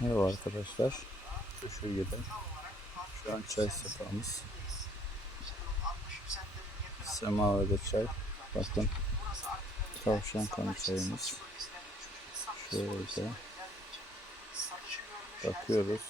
Merhaba arkadaşlar. Şu şekilde. Şu an çay sepamız. Semaverde çay. Bakın. Tavşan kanı çayımız. Şöyle. Bakıyoruz.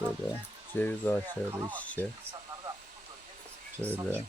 Böyle ceviz ağaçları iç içe. Şöyle.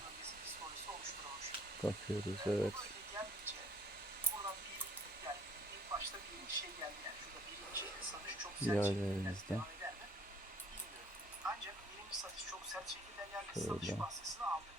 Bakıyoruz evet. İlerlerimizde. Ancak birinci satış çok sert şekilde geldi. Şöyle. Satış bahsesini aldık.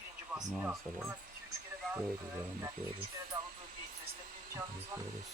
Birinci baskıyı aldık. Buradan 2-3 kere daha Şöyle e, devam yani ediyoruz. 2-3 kere daha bu bölgeyi testleme imkanımız var. Bakıyoruz.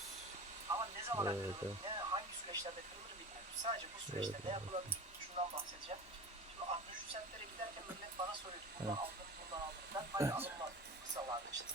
Ama ne zaman kırılır, ne, hangi süreçlerde kırılır bilmiyorum. Sadece bu süreçte ne yapılabilir şundan bahsedeceğim. Şimdi 63 sentlere giderken millet bana soruyordu. Buradan aldım, buradan aldım. Ben hayır alınmaz dedim kısa vade için.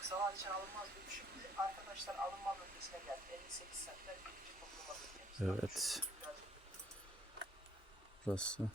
Kısa vade için alınmaz dedim. Şimdi arkadaşlar alınma bölgesine geldi. 58 sentler. Evet. Burası.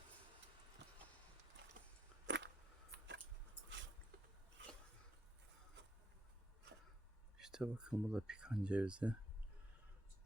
İşte bakın bu da pikan cevizi.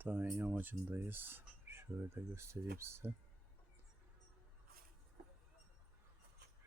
Daha yamacındayız. Şöyle göstereyim size.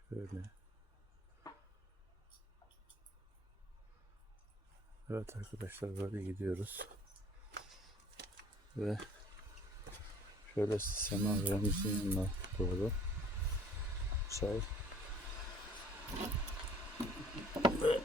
Şöyle. Evet arkadaşlar böyle gidiyoruz. Ve şöyle semaverimizin yanına doğru. Çay. Ve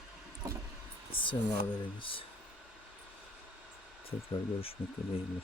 semaverimiz tekrar görüşmek dileğiyle.